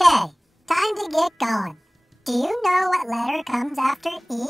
Okay, time to get going. Do you know what letter comes after E?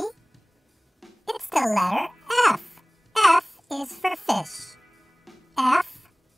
It's the letter F. F is for fish. F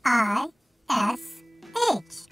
I S H.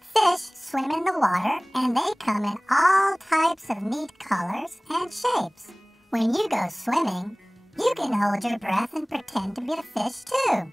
Fish swim in the water and they come in all types of neat colors and shapes. When you go swimming, you can hold your breath and pretend to be a fish too.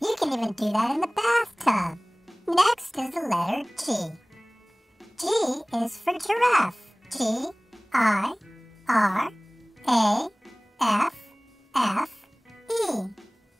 You can even do that in the bathtub. Next is the letter G. Is for giraffe. G I R A F F E.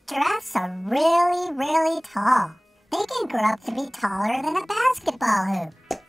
Giraffes are really, really tall. They can grow up to be taller than a basketball hoop.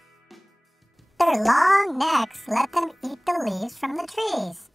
Their long necks let them eat the leaves from the trees.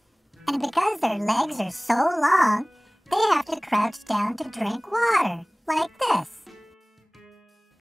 And because their legs are so long, they have to crouch down to drink water, like this.